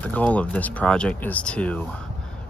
The goal of this project is to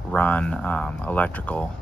run um, electrical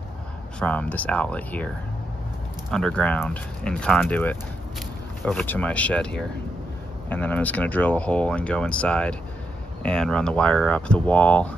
from this outlet here underground in conduit over to my shed here. And then I'm just gonna drill a hole and go inside and run the wire up the wall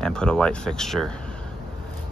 and put a light fixture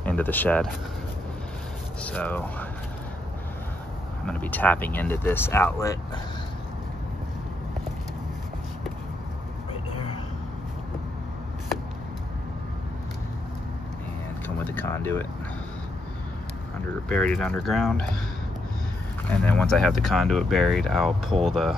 into the shed. So I'm gonna be tapping into this outlet right there. And come with the conduit under buried it underground. And then once I have the conduit buried, I'll pull the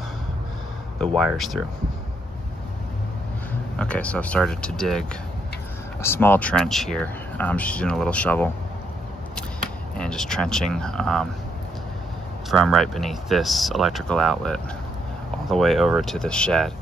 the wires through. Okay, so I've started to dig a small trench here. I'm just using a little shovel and just trenching um, from right beneath this electrical outlet all the way over to the shed.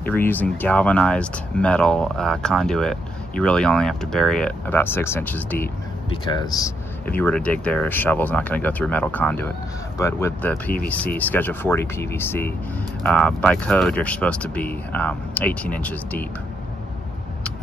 If you're using galvanized metal uh, conduit, you really only have to bury it about six inches deep because if you were to dig there, a shovel's not going to go through metal conduit. But with the PVC, Schedule 40 PVC, uh, by code, you're supposed to be um, 18 inches deep.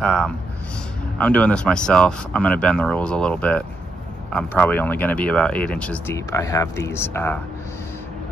Um, I'm doing this myself. I'm going to bend the rules a little bit. I'm probably only going to be about 8 inches deep. I have these uh,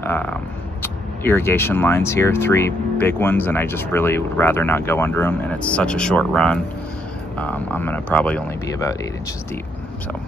um, irrigation lines here, three big ones, and I just really would rather not go under them, and it's such a short run. Um, I'm going to probably only be about 8 inches deep. So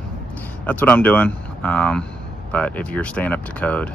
that's what I'm doing. Um, but if you're staying up to code,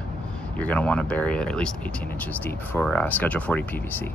you're gonna wanna bury it at least 18 inches deep for uh, Schedule 40 PVC.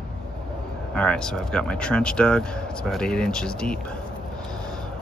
All right, so I've got my trench dug. It's about eight inches deep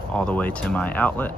all the way to my outlet.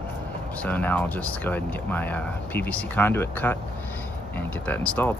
So now I'll just go ahead and get my uh, PVC conduit cut and get that installed.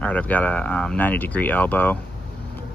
All right, I've got a um, 90 degree elbow.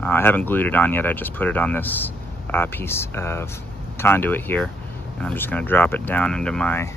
Uh, I haven't glued it on yet. I just put it on this uh, piece of conduit here and I'm just gonna drop it down into my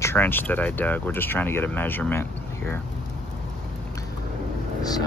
trench that I dug. We're just trying to get a measurement here. So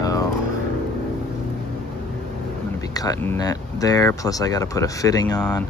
I'm gonna be cutting it there, plus I gotta put a fitting on.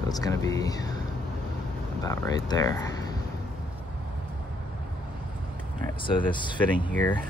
So it's gonna be about right there. All right, so this fitting here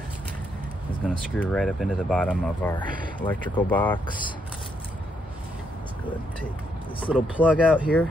is gonna screw right up into the bottom of our electrical box. Go ahead and take this little plug out here.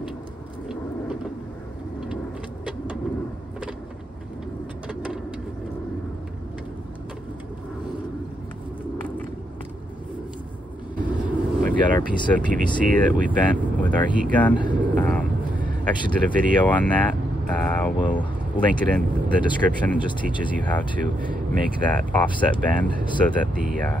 We've got our piece of PVC that we bent with our heat gun. Um, actually did a video on that. Uh, we'll link it in the description. It just teaches you how to make that offset bend so that the uh,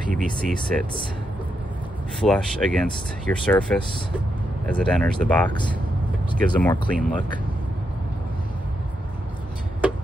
PVC sits flush against your surface as it enters the box. Just gives a more clean look.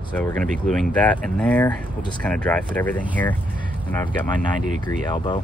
So we're gonna be gluing that in there. We'll just kind of dry fit everything here. And I've got my 90 degree elbow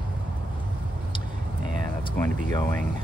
going to be going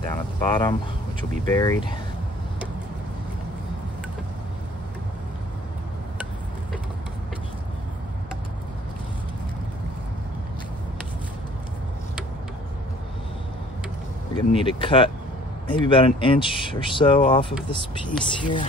down at the bottom, which will be buried. We're gonna need to cut maybe about an inch or so off of this piece here.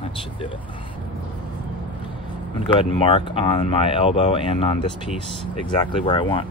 That should do it. I'm gonna go ahead and mark on my elbow and on this piece exactly where I want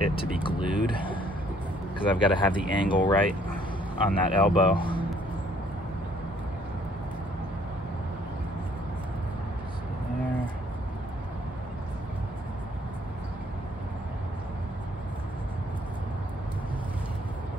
it to be glued because I've got to have the angle right on that elbow.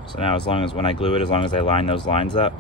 So now as long as when I glue it, as long as I line those lines up,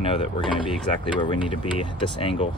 I know that we're gonna be exactly where we need to be at this angle.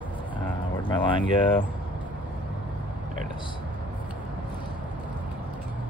Uh, where'd my line go? There it is.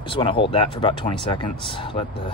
Just want to hold that for about 20 seconds, let the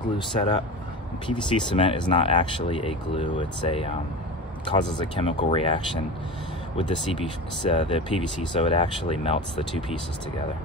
glue set up. PVC cement is not actually a glue, it's a, um, causes a chemical reaction with the, CB, uh, the PVC, so it actually melts the two pieces together.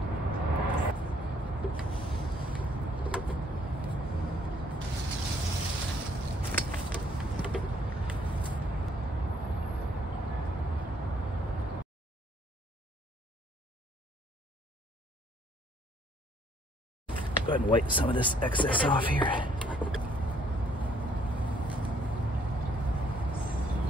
Go ahead and wipe some of this excess off here.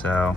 So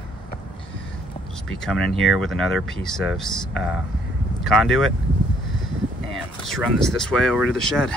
just be coming in here with another piece of uh, conduit and just run this this way over to the shed.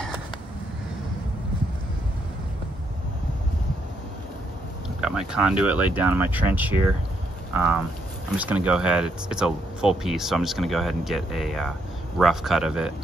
I've got my conduit laid down in my trench here. Um, I'm just gonna go ahead, it's, it's a full piece, so I'm just gonna go ahead and get a uh, rough cut of it,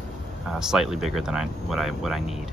uh, slightly bigger than I what I what I need.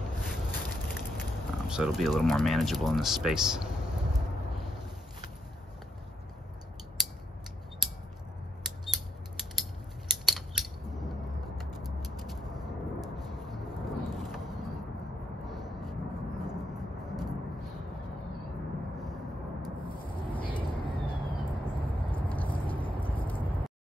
Um, so it'll be a little more manageable in this space.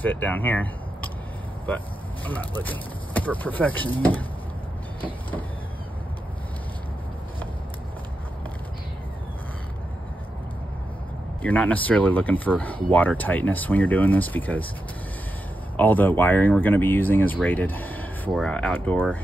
Fit down here, but I'm not looking for perfection here. You're not necessarily looking for water tightness when you're doing this because all the wiring we're gonna be using is rated for uh, outdoor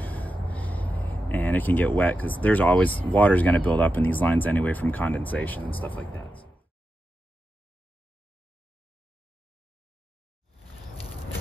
and it can get wet because there's always, water's gonna build up in these lines anyway from condensation and stuff like that.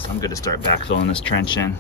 So I'm to start backfilling this trench in.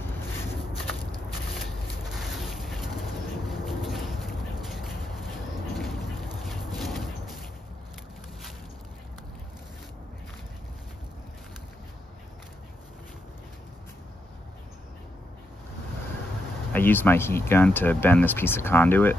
I used my heat gun to bend this piece of conduit.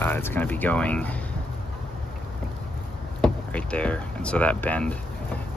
Uh, it's gonna be going right there. And so that bend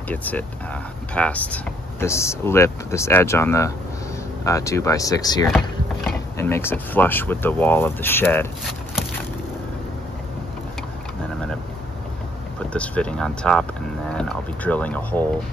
gets it uh, past this lip, this edge on the uh, two by six here and makes it flush with the wall of the shed. And then I'm gonna put this fitting on top and then I'll be drilling a hole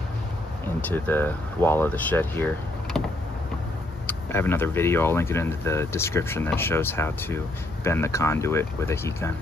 into the wall of the shed here. I have another video, I'll link it into the description that shows how to bend the conduit with a heat gun.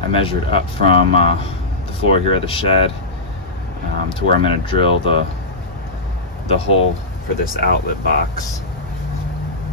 I measured up from uh, the floor here of the shed to where I'm gonna drill the, the hole for this outlet box.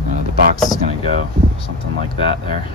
Uh, the box is gonna go something like that there.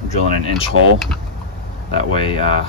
I'm drilling an inch hole. That way uh,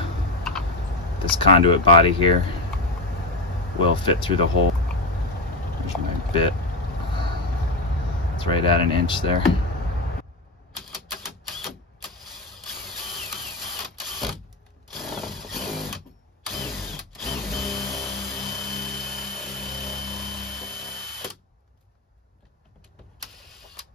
this conduit body here will fit through the hole. There's my bit. It's right at an inch there.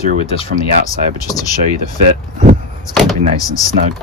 Through with this from the outside, but just to show you the fit, it's gonna be nice and snug.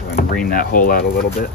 Go and ream that hole out a little bit.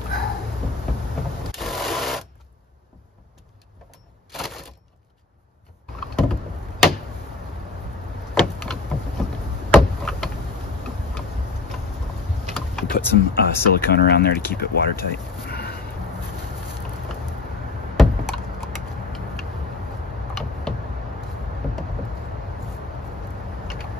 Some uh, silicone around there to keep it watertight.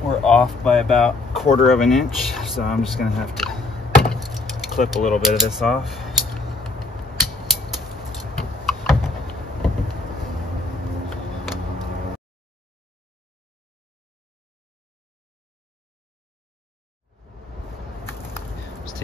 We're off by about quarter of an inch, so I'm just gonna have to clip a little bit of this off.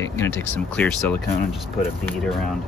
I'm gonna take some clear silicone and just put a bead around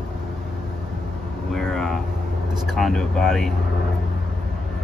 where uh, this conduit body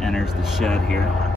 enters the shed here.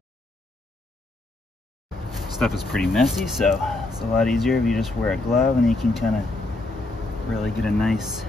Stuff is pretty messy, so it's a lot easier if you just wear a glove and you can kind of really get a nice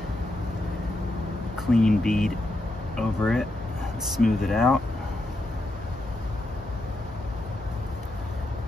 clean bead over it and smooth it out.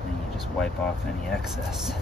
And you just wipe off any excess.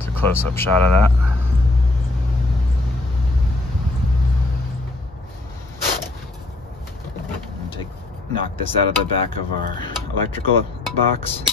It's a close-up shot of that. Take, knock this out of the back of our electrical box.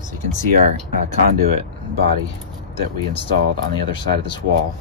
So you can see our uh, conduit body that we installed on the other side of this wall.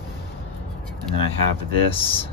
Then I have this,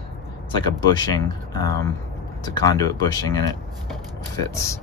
it's like a bushing, um, it's a conduit bushing and it fits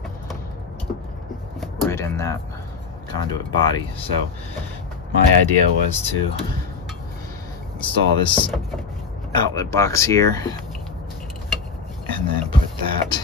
right in that conduit body. So my idea was to install this outlet box here and then put that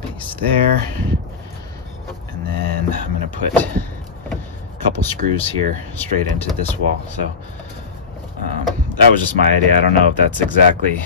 piece there. And then I'm gonna put a couple screws here straight into this wall. So um, that was just my idea. I don't know if that's exactly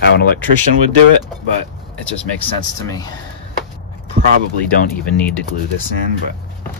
how an electrician would do it, but it just makes sense to me. Probably don't even need to glue this in, but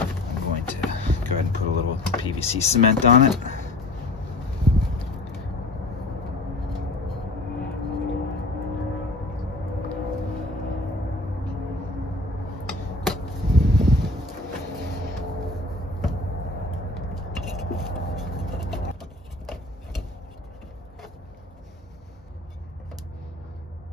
I'm going to go ahead and put a little PVC cement on it.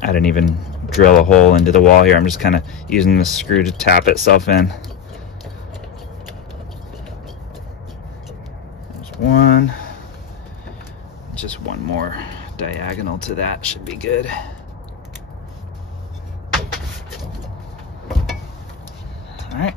I didn't even drill a hole into the wall here. I'm just kind of using the screw to tap itself in. There's one. Just one more diagonal to that should be good. All right.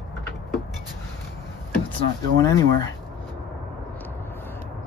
That's not going anywhere.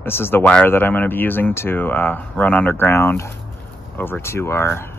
This is the wire that I'm going to be using to uh, run underground over to our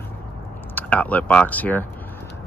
outlet box here.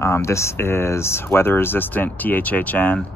Um, this is weather resistant THHN.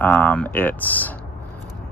Um, it's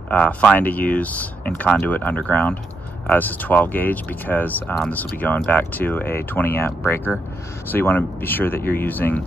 uh, fine to use in conduit underground. Uh, this is 12 gauge because um, this will be going back to a 20 amp breaker. So you want to be sure that you're using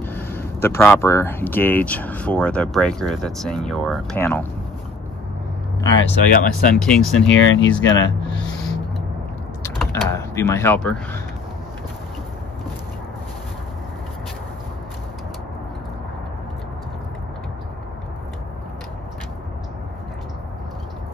the proper gauge for the breaker that's in your panel. All right, so I got my son Kingston here and he's gonna uh, be my helper.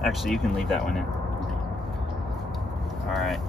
Actually, you can leave that one in. All right.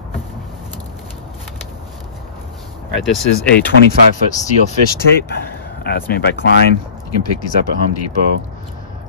All right, this is a 25 foot steel fish tape. Uh, it's made by Klein. You can pick these up at Home Depot.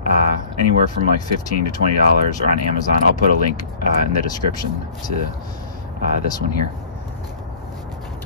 Uh, anywhere from like 15 to 20 dollars or on Amazon. I'll put a link uh, in the description to uh, this one here.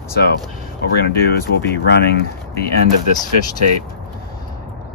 So what we're gonna do is we'll be running the end of this fish tape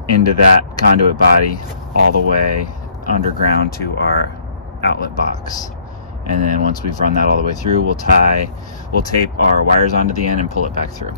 into that conduit body all the way underground to our outlet box. And then once we've run that all the way through, we'll tie, we'll tape our wires onto the end and pull it back through.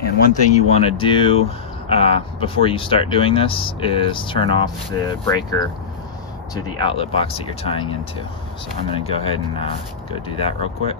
And one thing you wanna do uh, before you start doing this is turn off the breaker to the outlet box that you're tying into. So I'm gonna go ahead and uh, go do that real quick.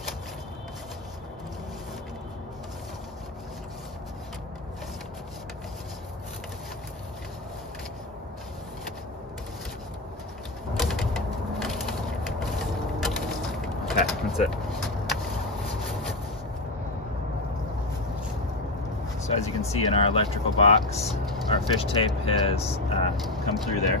come through there.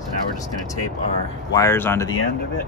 So now we're just gonna tape our wires onto the end of it.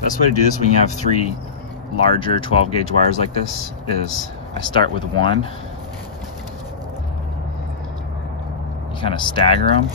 Best way to do this when you have three larger 12 gauge wires like this is I start with one kind of stagger them.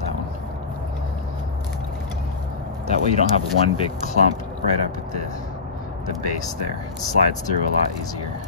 That, that way you don't have one big clump right up at the, the base there. It slides through a lot easier.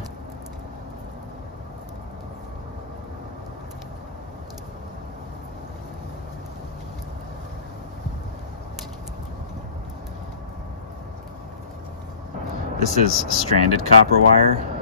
This is stranded copper wire.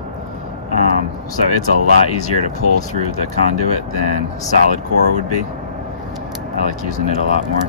So it's a lot easier to pull through the conduit than solid core would be. I like using it a lot more.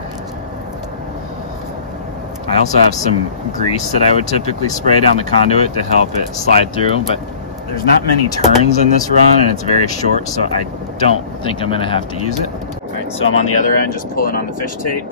I also have some grease that I would typically spray down the conduit to help it slide through, but there's not many turns in this run and it's very short, so I don't think I'm gonna have to use it. All right, so I'm on the other end just pulling on the fish tape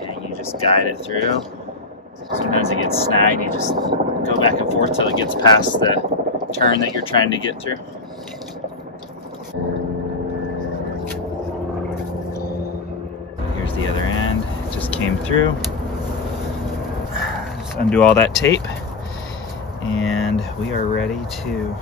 and you just guide it through. Sometimes it gets snagged, you just go back and forth till it gets past the turn that you're trying to get through. Here's the other end, it just came through. Just undo all that tape and we are ready to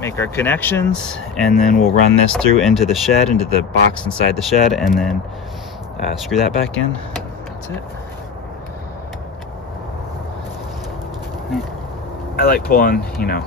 make our connections and then we'll run this through into the shed, into the box inside the shed and then uh, screw that back in. That's it. I like pulling, you know,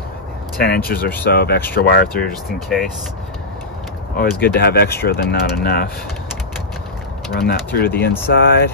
10 inches or so of extra wire through just in case. Always good to have extra than not enough. Run that through to the inside.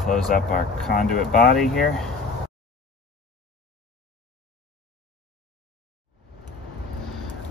Close up our conduit body here.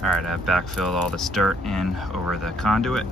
All right, I've backfilled all this dirt in over the conduit.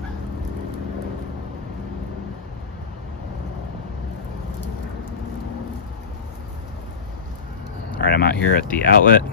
Right, I'm out here at the outlet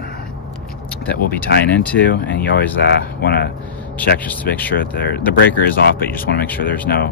that we'll be tying into, and you always uh, want to check just to make sure that the breaker is off, but you just want to make sure there's no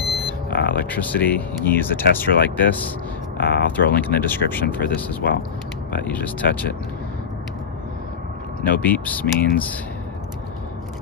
uh, electricity. You can use a tester like this. Uh, I'll throw a link in the description for this as well, but you just touch it. No beeps means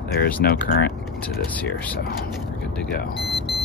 there's no current to this here, so we're good to go.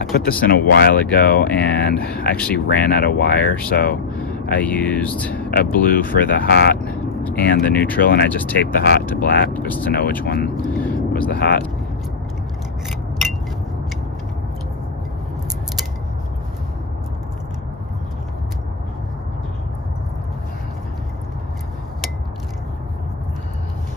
I put this in a while ago and I actually ran out of wire, so I used a blue for the hot and the neutral and I just taped the hot to black just to know which one was the hot.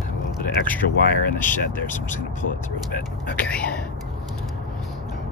a little bit of extra wire in the shed there, so I'm just gonna pull it through a bit. Okay.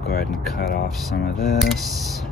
Go ahead and cut off some of this.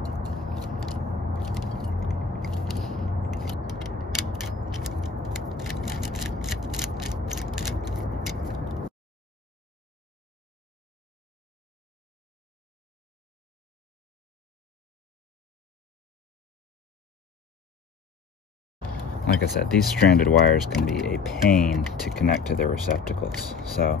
Like I said, these stranded wires can be a pain to connect to the receptacles. So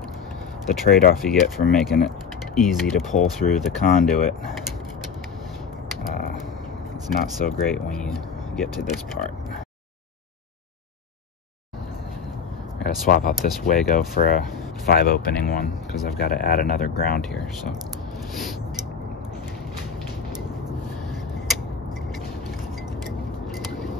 the trade-off you get from making it easy to pull through the conduit, uh, it's not so great when you get to this part. I gotta swap out this Wago for a five opening one because I've got to add another ground here. So.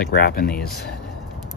Like wrapping these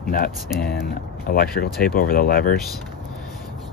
nuts in electrical tape over the levers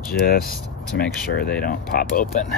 just to make sure they don't pop open.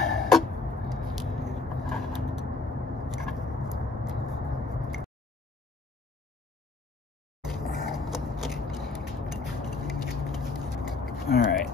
All right.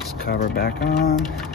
Just cover back on.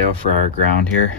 For our ground here.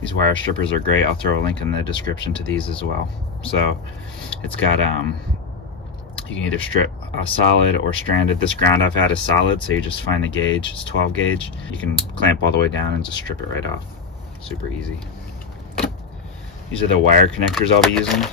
These wire strippers are great. I'll throw a link in the description to these as well. So it's got, um, you can either strip a solid or stranded. This ground I've had is solid, so you just find the gauge, it's 12 gauge. You can clamp all the way down and just strip it right off. Super easy. These are the wire connectors I'll be using.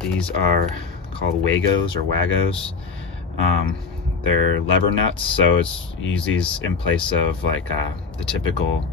These are called Wagos or Wagos. Um, they're lever nuts, so it's you use these in place of like uh, the typical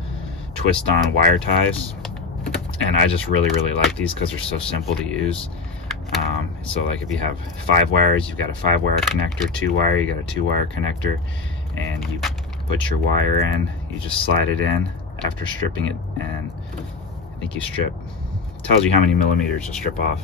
twist on wire ties and I just really really like these because they're so simple to use um, so like if you have five wires you've got a five wire connector two wire you got a two wire connector and you put your wire in you just slide it in after stripping it and I think you strip tells you how many millimeters to strip off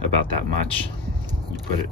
about that much you put it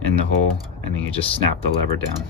in the hole and then you just snap the lever down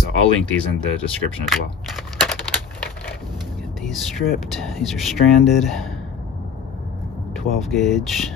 so I'll link these in the description as well Get these stripped. These are stranded. 12 gauge.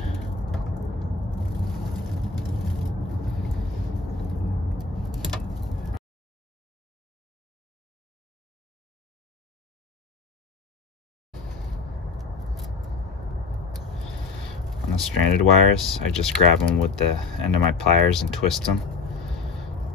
Stranded wires, I just grab them with the end of my pliers and twist them.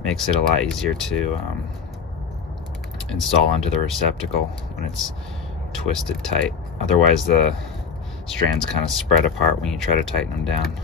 Makes it a lot easier to um, install onto the receptacle when it's twisted tight. Otherwise the strands kind of spread apart when you try to tighten them down.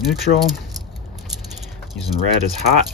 Your neutral. Using red is hot.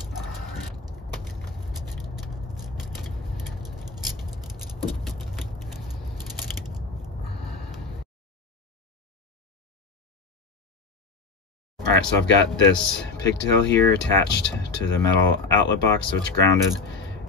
All right, so I've got this pigtail here attached to the metal outlet box, so it's grounded.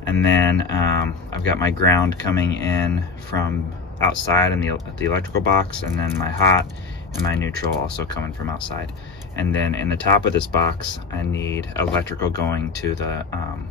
And then um, I've got my ground coming in from outside in the, the electrical box, and then my hot and my neutral also coming from outside. And then in the top of this box, I need electrical going to the um,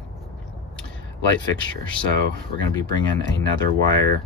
light fixture. So we're gonna be bringing another wire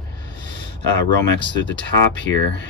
uh, Romex through the top here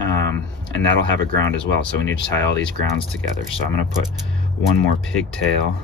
um, and that'll have a ground as well. So we need to tie all these grounds together. So I'm gonna put one more pigtail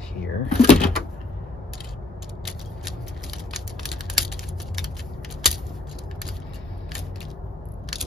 here.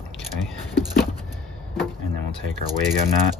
Okay, take our Wago nut.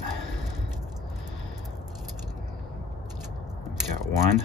We've got one,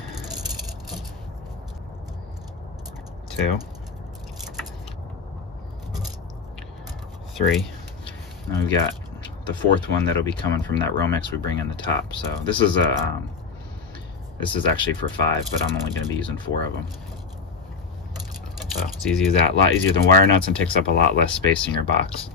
two, three. Now we've got the fourth one that'll be coming from that Romex we bring in the top. So this is a um, this is actually for five, but I'm only going to be using four of them. So it's easy as that. A lot easier than wire nuts and takes up a lot less space in your box.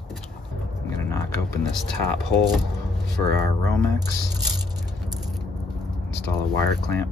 Open this top hole for our Romex. Install a wire clamp.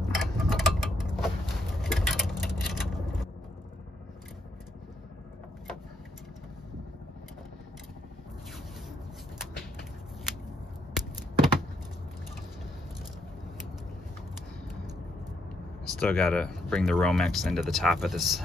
Still gotta bring the Romex into the top of this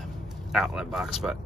outlet box, but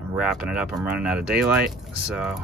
I'm wrapping it up. I'm running out of daylight, so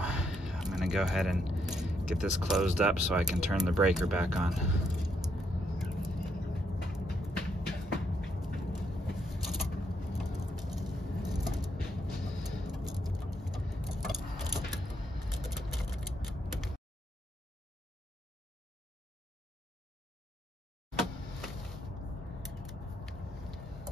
gonna go ahead and get this closed up so I can turn the breaker back on.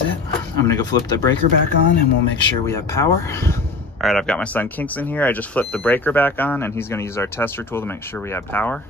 That's it. I'm gonna go flip the breaker back on and we'll make sure we have power. All right, I've got my son Kingston here. I just flipped the breaker back on and he's gonna use our tester tool to make sure we have power.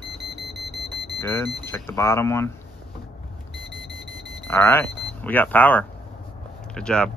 Good, check the bottom one. All right, we got power. Good job.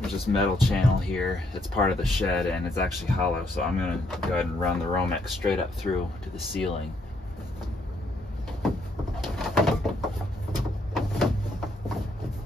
There's this metal channel here. It's part of the shed and it's actually hollow. So I'm gonna go ahead and run the Romex straight up through to the ceiling.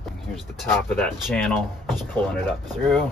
And here's the top of that channel, just pulling it up through.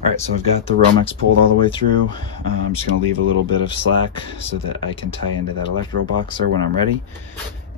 All right, so I've got the Romex pulled all the way through. Uh, I'm just gonna leave a little bit of slack so that I can tie into that electro boxer when I'm ready.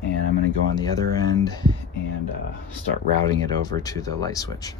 And I'm gonna go on the other end and uh, start routing it over to the light switch.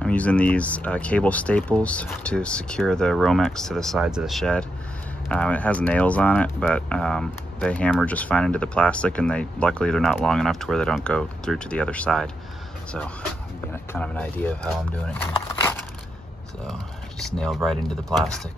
I'm using these uh, cable staples to secure the Romex to the sides of the shed. Um, it has nails on it, but um, they hammer just fine into the plastic and they luckily they're not long enough to where they don't go through to the other side. So I'm getting kind of an idea of how I'm doing it here. So just nailed right into the plastic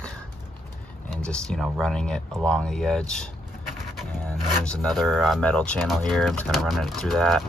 and just, you know, running it along the edge. And there's another uh, metal channel here. I'm just gonna run it through that.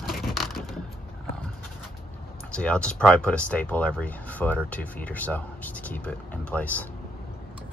So yeah, I'll just probably put a staple every foot or two feet or so just to keep it in place.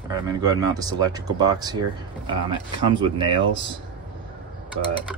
All right, I'm gonna go ahead and mount this electrical box here. Um, it comes with nails, but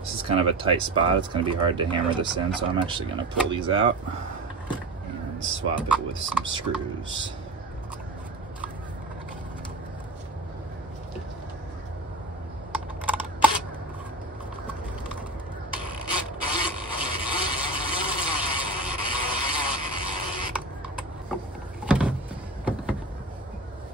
this is kind of a tight spot. It's gonna be hard to hammer this in, so I'm actually gonna pull these out and swap it with some screws.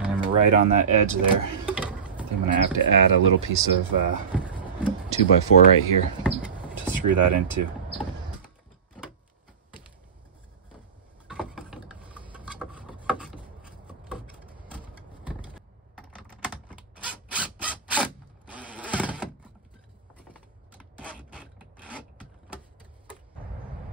I'm right on that edge there. I'm gonna have to add a little piece of uh, two by four right here to screw that into.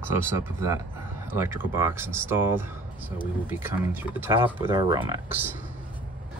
close-up of that electrical box installed. So we will be coming through the top with our Romex.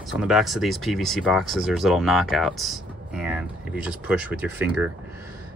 So on the backs of these PVC boxes, there's little knockouts. And if you just push with your finger,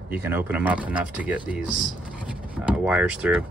you can open them up enough to get these uh, wires through.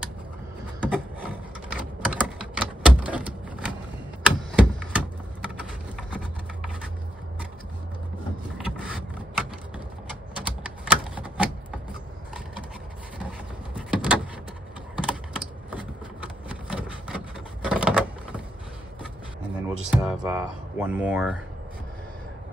we'll just have uh, one more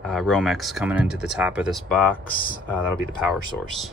uh, Romex coming into the top of this box. Uh, that'll be the power source.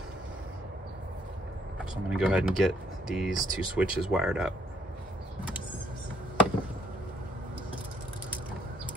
So I'm gonna go ahead and get these two switches wired up.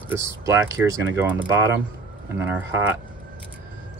This black here is gonna go on the bottom, and then our hot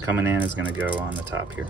coming in is gonna go on the top here.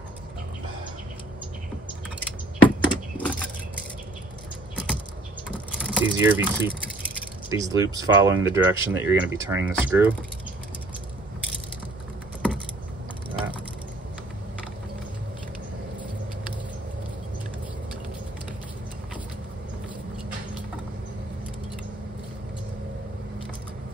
It's easier if you keep these loops following the direction that you're going to be turning the screw.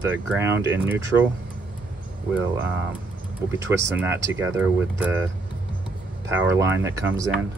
The ground and neutral will um, we'll be twisting that together with the power line that comes in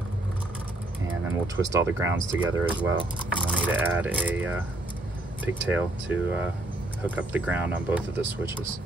and then we'll twist all the grounds together as well. And we'll need to add a uh, pigtail to uh, hook up the ground on both of the switches.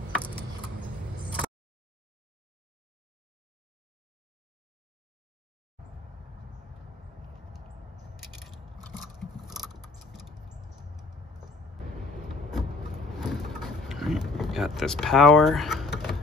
got this power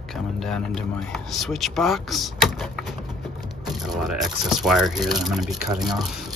coming down into my switch box. Got a lot of excess wire here that I'm going to be cutting off.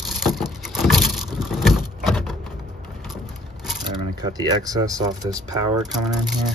I'm going to cut the excess off this power coming in here.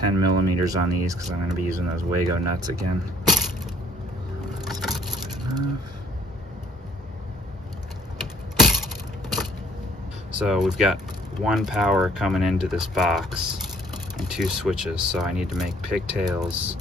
10 millimeters on these because I'm going to be using those Wago nuts again. So we've got one power coming into this box and two switches. So I need to make pigtails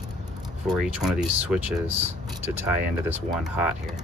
for each one of these switches to tie into this one hot here.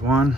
There's one.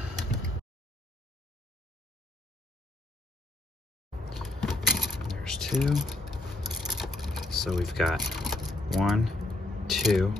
There's two. So we've got one, two,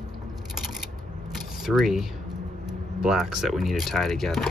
three blacks that we need to tie together.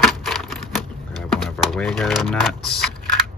Grab one of our Wago nuts,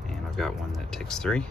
and I've got one that takes three.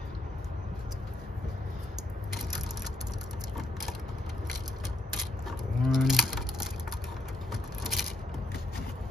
One.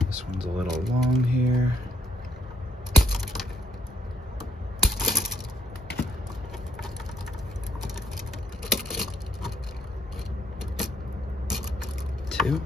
This one's a little long here. Two.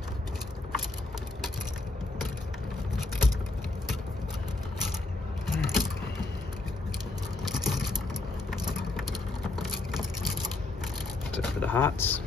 That's it for the hots.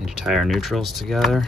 Need to tie our neutrals together.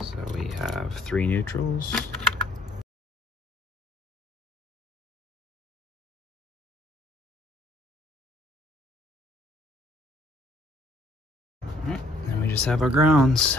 So we have three neutrals. Then we just have our grounds.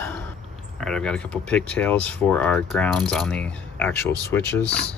Alright, I've got a couple pigtails for our grounds on the actual switches.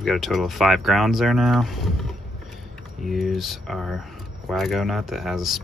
We've got a total of five grounds there now. Use our Wago nut that has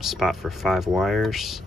a spot for five wires.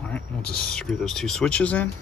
All right, we'll just screw those two switches in.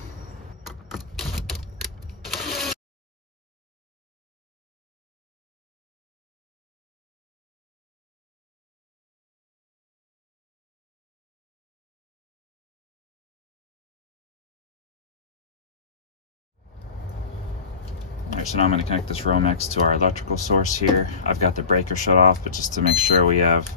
So now I'm gonna connect this Romex to our electrical source here. I've got the breaker shut off, but just to make sure we have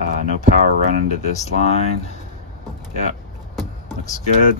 uh, no power running to this line. Yep, looks good.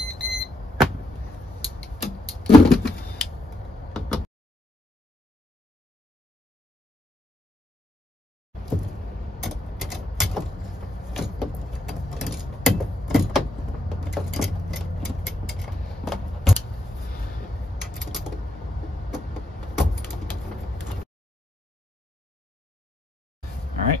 All right,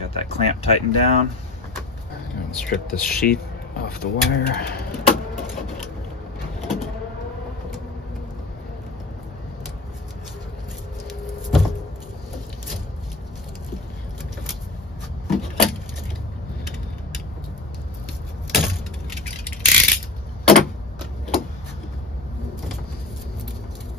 got tightened down. And strip this sheet off the wire.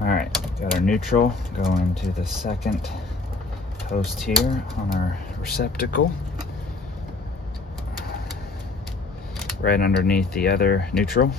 All right, got our neutral going to the second post here on our receptacle. Right underneath the other neutral.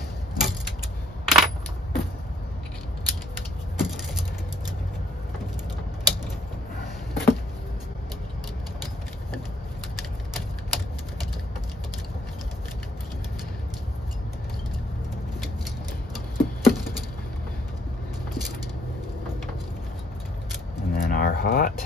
And then our hot.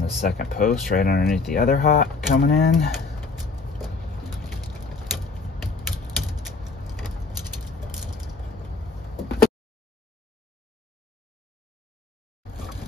the second post right underneath the other hot coming in.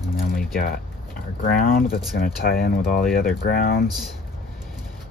And then we got our ground that's gonna tie in with all the other grounds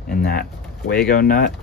in that Wago nut.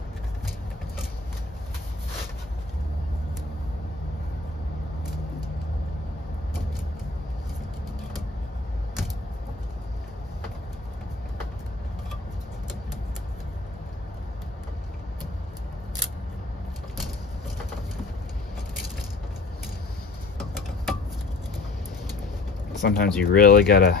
Sometimes you really gotta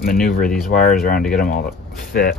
maneuver these wires around to get them all to fit.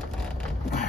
All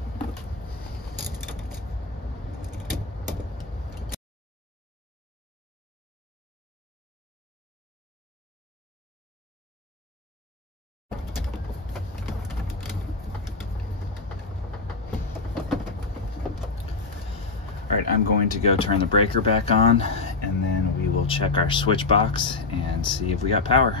right. I'm going to go turn the breaker back on and then check our switch box and see if we got power.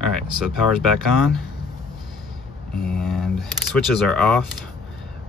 All right, so the power's back on and switches are off,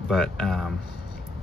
but um,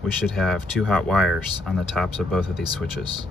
we should have two hot wires on the tops of both of these switches.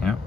Yep.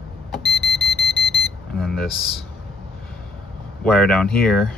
And then this wire down here,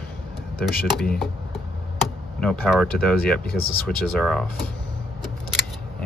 there should be no power to those yet because the switches are off.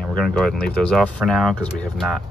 We're gonna go ahead and leave those off for now because we have not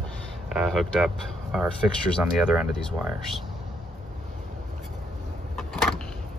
uh, hooked up our fixtures on the other end of these wires.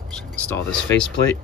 Just gonna install this faceplate.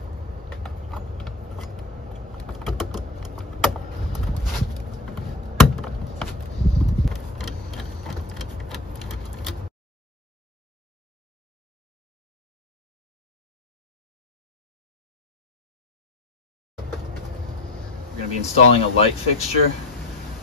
Installing a light fixture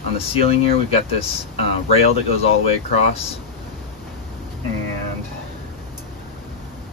on the ceiling here. We've got this uh, rail that goes all the way across and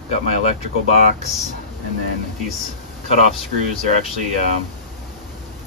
got my electrical box and then these cutoff screws are actually um,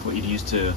what you'd use to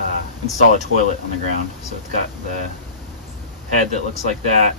uh, install a toilet on the ground. So it's got the head that looks like that.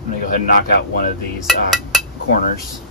I'm gonna go ahead and knock out one of these uh, corners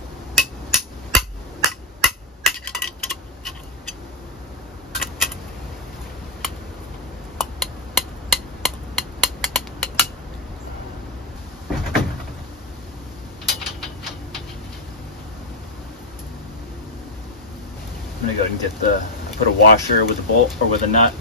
get the, I put a washer with a bolt or with a nut.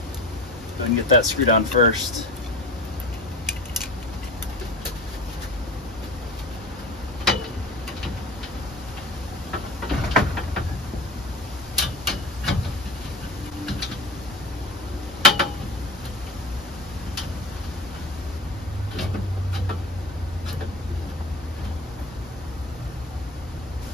Go and get that screwed on first.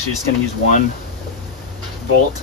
Actually just gonna use one bolt.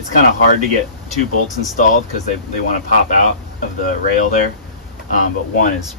It's kind of hard to get two bolts installed because they, they want to pop out of the rail there. Um, but one is.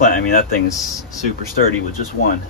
I mean, that thing is super sturdy with just one.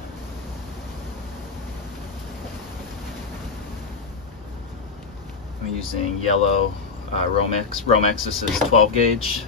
I'm using yellow uh, Romex. Romex, this is 12 gauge.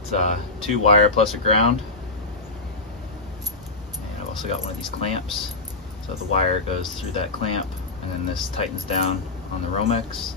It's uh, two wire plus a ground. And I've also got one of these clamps. So the wire goes through that clamp and then this tightens down on the Romex.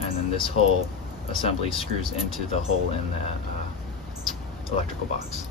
And then this whole assembly screws into the hole in the uh, electrical box.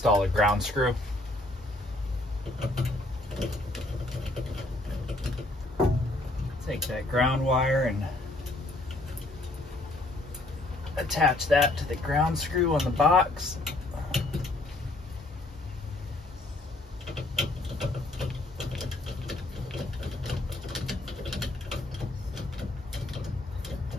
Install a ground screw. Take that ground wire and attach that to the ground screw on the box.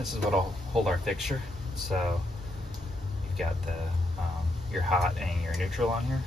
This is what'll fixture. So you've got the um, your hot and your neutral on here.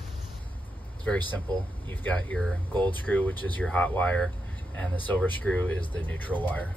It's very simple. You've got your gold screw, which is your hot wire, and the silver screw is the neutral wire.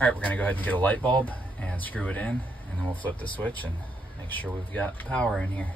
All right, we're gonna go ahead and get a light bulb and screw it in, and then we'll flip the switch and make sure we've got power in here.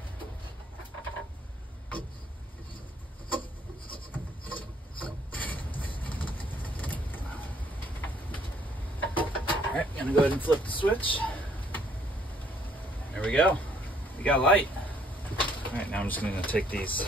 All right, gonna go ahead and flip the switch. There we go. We got light. All right, now I'm just gonna take these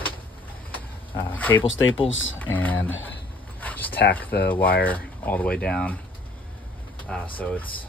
uh, cable staples and just tack the wire all the way down uh, so it's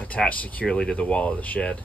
attached securely to the wall of the shed.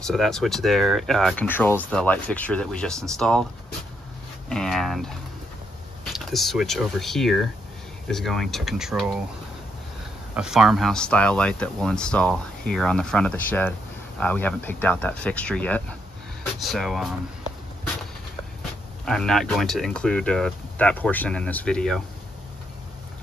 So that switch there uh, controls the light fixture that we just installed. And this switch over here is going to control a farmhouse style light that we'll install here on the front of the shed. Uh, we haven't picked out that fixture yet. So um, I'm not going to include uh, that portion in this video.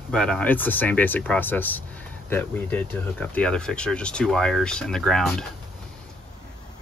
But uh, it's the same basic process that we did to hook up the other fixture, just two wires in the ground.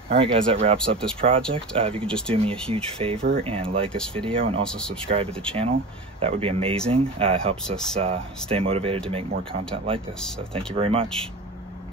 All right, guys, that wraps up this project. Uh, if you could just do me a huge favor and like this video and also subscribe to the channel, that would be amazing. Uh, it helps us uh, stay motivated to make more content like this. So thank you very much.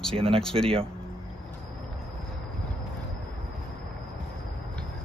See you in the next video.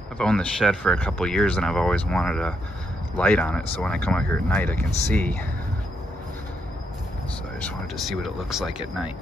I've owned this shed for a couple years and I've always wanted a light on it so when I come out here at night I can see. So I just wanted to see what it looks like at night.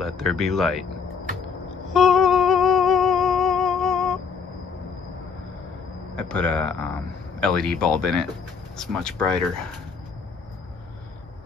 Let there be light. I put a um, LED bulb in it. It's much brighter.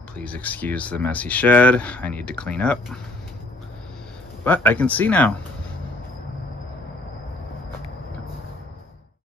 Please excuse the messy shed. I need to clean up. But I can see now.